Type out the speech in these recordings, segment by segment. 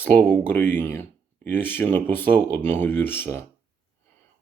Слава Україні! Я ще написав одного вірша.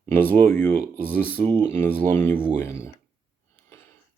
Назвав його ЗСУ Незламні воїни.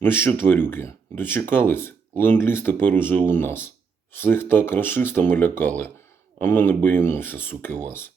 Ну що, тварюки, дочекались? Ленд-ліз тепер уже у нас. Всіх так рашистами лякали, а ми не боїмося, суки, вас.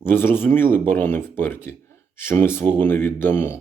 Ви зрозуміли, барани вперті, що ми свого не віддамо?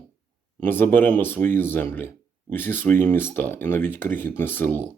Ми заберемо свої землі, усі свої міста і навіть крихітне село.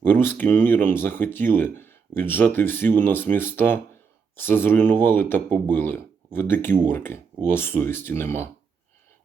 Ви руським міром захотіли віджати всі у нас міста, все зруйнували та побили. Ви дикі орки, у вас совісті нема.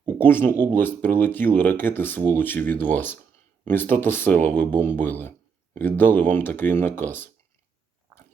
У кожну область прилетіли ракети сволочі від вас. Міста та села ви бомбили. Віддали вам такий наказ.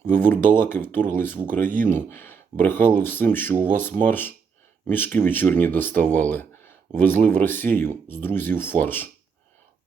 Ви вурдалаки вторглись в Україну, брехали всім, що у вас марш, мішки вечірні доставали, везли в Росію з друзів фарш.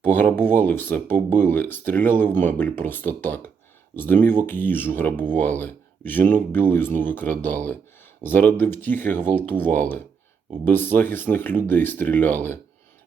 Пограбували все, побили, стріляли в мебель просто так. З домівок їжу грабували, жінок білизну викрадали, заради втіхи гвалтували, в беззахисних людей стріляли.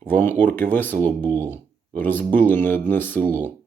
Вам орки весело було, розбили не одне село.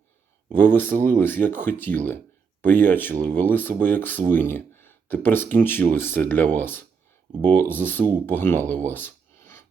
Ви веселились, як хотіли, пиячили, вели себе, як свині. Тепер скінчилось все для вас, бо ЗСУ погнали вас.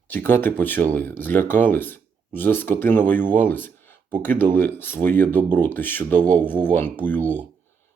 Тікати почали, злякались, вже скотина воювались, покидали своє добро, те, що давав Вован Пуйло.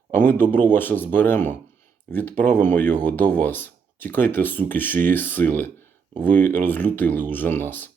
А ми добро ваше зберемо, відправимо його до вас. Тікайте, суки, що є сили, ви розлютили уже нас.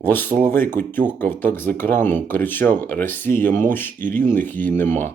Ваш Соловейко тьохкав так з екрану, кричав Росія мощ і рівних їй нема.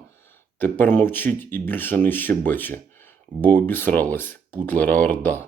Тепер мовчить і більше не щебече, бо обісралась путлера орда.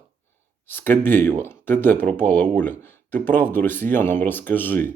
Скабєєва, ти де пропала Оля? Ти правду росіянам розкажи.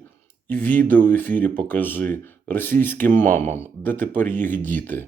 І відео в ефірі покажи російським мамам, де тепер їх діти.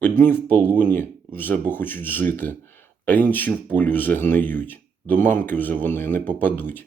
Одні в полоні вже бо хочуть жити, а інші в полі вже гниють. До мамки вже вони не попадуть.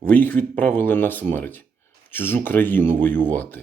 Ви їх відправили на смерть, чужу країну воювати.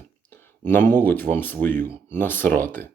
На молодь вам свою насрати.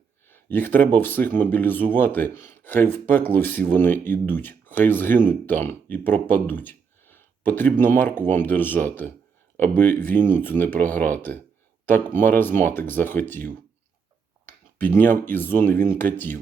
Їх треба всіх мобілізувати, хай в пекло всі вони ідуть, хай згинуть там і пропадуть. Потрібно марку вам держати, аби війну цю не програти. Так маразматик захотів. Підняв із зони він катів.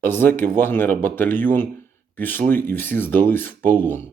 А зеки Вагнера батальйон пішли і всі здались в полон.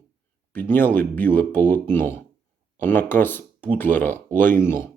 Підняли біле полотно, а наказ Путлера лайно.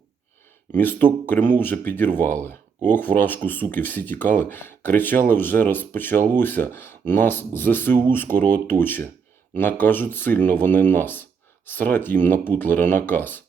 Місток в Криму вже підірвали. Ох, вражку, суки, всі тікали, кричали вже розпочалося, нас ЗСУ скоро оточе. Накажуть сильно вони нас, срать їм на Путлера наказ.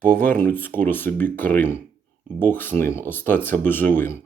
Повернуть скоро собі Крим, Бог з ним, остаться би живим.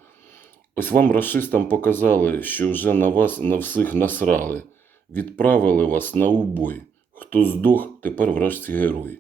Ось вам расистам показали, що вже на вас на всіх насрали, відправили вас на убой. Хто здох, тепер вражці герой.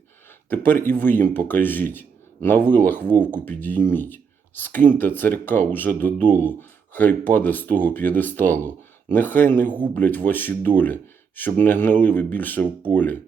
Тепер і ви їм покажіть, на вилах вовку підійміть. Скиньте царька уже додолу, хай паде з того п'єдесталу. Нехай не гублять ваші долі, щоб не гнили ви більше в полі.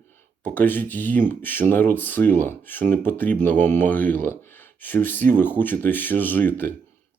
Покажіть їм, що народ сила, що не потрібна вам могила, що всі ви хочете ще жити,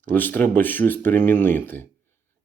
лиш треба щось перемінити.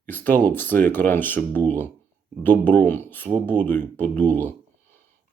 І стало б все, як раніше було, добром, свободою подуло.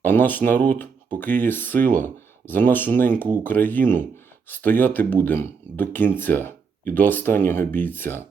А наш народ, поки є сила, за нашу неньку Україну стояти будем до кінця і до останнього бійця,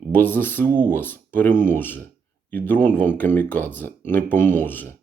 бо ЗСУ вас переможе, і дрон вам камікадзе не поможе.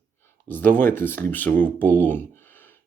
Здавайтесь ліпше ви в полон,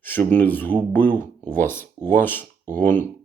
щоб не згубив вас ваш гон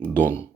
Дон.